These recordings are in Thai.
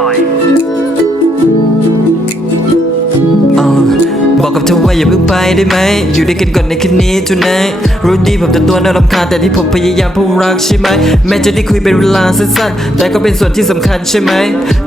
I. บอกเธอว่าอย่าเพิ่งไปได้ไหม อยู่ด้วยกันก่อนในคืนนี้ tonight รู้ดีผมจะตัวน่ารำคาญแต่ที่ผมพยายามพราะรักใช่ไหม แม้จะได้คุยเป็นเวลาสั้นๆ แต่ก็เป็นส่วนที่สำคัญใช่ไหม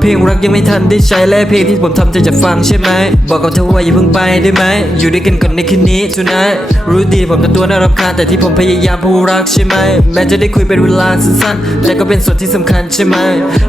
เพลงรักยังไม่ทันได้ใช้และเพลงที่ผมทำเธอจะฟังใช่ไหม บอกกับเธอว่าอย่าเพิ่งไปได้ไหม อยู่ด้วยกันก่อนในคืนนี้ tonight รู้ดีผมจะตัวน่ารำคาญแต่ที่ผมพยายามพราะรักใช่ไหม แม้จะได้คุยเป็นเวลาสั้นๆ แต่ก็เป็นส่วนที่สำคัญใช่ไหม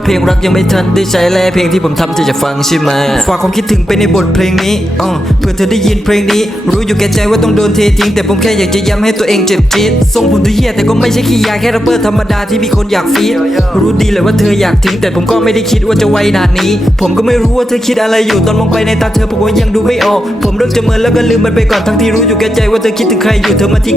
เพลงรักยังไม่ทันได้ใช้และเพลงที่ผมทำเธอจะฟังใช่ไหม ฝากความคิดถึงไปในบทเพลงนี้อ๋อเพื่อเธอได้ยินเพลงนี้ รู้อยู่แก่ใจว่าต้องโดนเททิ้ง แต่ผมแค่อยากจะย้ำให้ตัวเองเจ็บจี๊ดทรงผมดูเหี้ยแต่ก็ไม่ใช่ขี้ยาแค่รปเปอร์ธรรมดาที่มีคนอยากฟีดรู้ดีเลยว่าเธออยากทิ้ง แต่ผมก็ไม่ได้คิดว่าจะไวด่านนี้ ผมก็ไม่รู้ว่าเธอคิดอะไรอยู่ตอนมองไปในตาเธอผมก็ยังดูไม่ออก ผมเริ่มจะเมินแล้วก็ลืมมันไปก่อนทั้งที่รู้อยู่แก่ใจว่าเธอคิดถึงใครอยู่เธอมาทิ้ง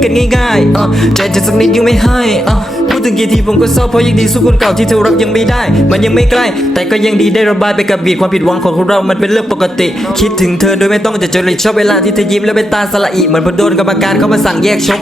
กันง่ายๆใจจะสักนิดยังไม่ให้อ พูดถึงกี่ทีผมก็เศร้าเพราะยังดีสู้คนเก่าที่เธอรักยังไม่ได้ มันยังไม่ใกล้ แต่ก็ยังดีได้ระบายไปกับบีดความผิดหวังของเรา มันเป็นเรื่องปกติ คิดถึงเธอโดยไม่ต้องจะจริตชอบเวลาที่เธอยิ้มแล้วเป็นตาสละอิเหมือนพอโดนกรรมการเข้ามาสั่งแยกชก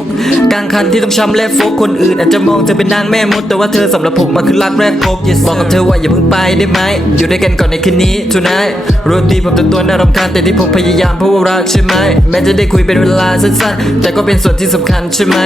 กลางคันที่ต้องช้ำและโฟกคนอื่น อาจจะมองเธอเป็นนางแม่มดแต่ว่าเธอสำหรับผมมันคือรักแรกพบ yes บอกกับเธอว่าอย่าเพิ่งไปได้ไหมอยู่ด้วยกันก่อนในคืนนี้ tonight รู้ดีผมตัวตัวน่ารำคาญแต่ที่ผมพยายามเพราะว่ารักใช่ไหมแม้จะได้คุยเป็นเวลาสั้นๆแต่ก็เป็นส่วนที่สำคัญใช่ไหม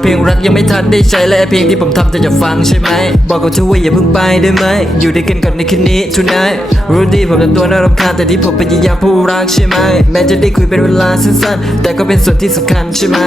เพลงรักยังไม่ทันได้ใช้และเพลงที่ผมมทำเธอจะฟังใช่ไหม บอกกับเธอว่าอย่าเพิ่งไปได้ไหม อยู่ด้วยกันก่อนในคืนนี้ tonight รู้ดีผมตัวตัวน่ารำคาญแต่ที่ผมพยายามเพราะว่ารักใช่ไหม แม้จะได้คุยเป็นเวลาสั้นๆ แต่ก็เป็นส่วนที่สำคัญใช่ไหม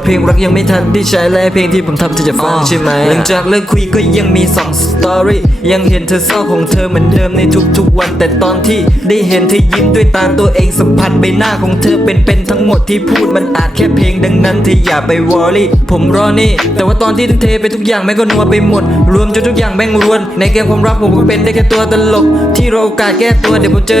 เพลงรักยังไม่ทันได้ใช้และเพลงที่ผมทำเธอจะฟังใช่ไหม หลังจากเลิกคุยก็ยังมีสองสตอรี่ยังเห็นเธอเศร้าของเธอเหมือนเดิมในทุกๆวัน แต่ตอนที่ได้เห็นเธอยิ้มด้วยตาตัวเองสัมผัสใบหน้าของเธอเป็นๆทั้งหมดที่พูดมันอาจแค่เพลงดังนั้นเธออย่าไปวอรี่ผมรอนี่แต่ว่าตอนที่เธอไปทุกอย่างม่งก็นัวไปหมด รวมจนทุกอย่างแม่งรวน ในเกมความรักผมก็เป็นได้แค่ตัวตลก ที่รอโอกาสแก้ตัวเดี๋ยวผมเจอ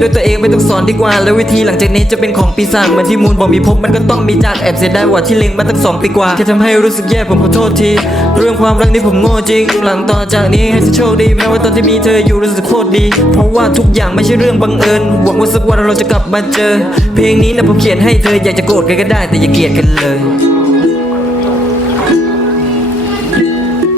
ด้วยตัวเองไม่ต้องสอนดีกว่า แล้ววิธีหลังจากนี้จะเป็นของปีศาจเหมือนที่มูลบอกมีพบมันก็ต้องมีจากแอบเสียดายว่าที่เล็งมาตั้งสองปีกว่าแค่ทำให้รู้สึกแย่ผมขอโทษทีเรื่องความรักนี่ผมโง่จริง หลังต่อจากนี้ให้เธอโชคดีแม้ว่าตอนที่มีเธออยู่รู้สึกโคตรดี เพราะว่าทุกอย่างไม่ใช่เรื่องบังเอิญหวังว่าสักวันเราจะกลับมาเจอ เพลงนี้นะผมเขียนให้เธออยากจะโกรธกันก็ได้แต่อย่าเกลียดกันเลย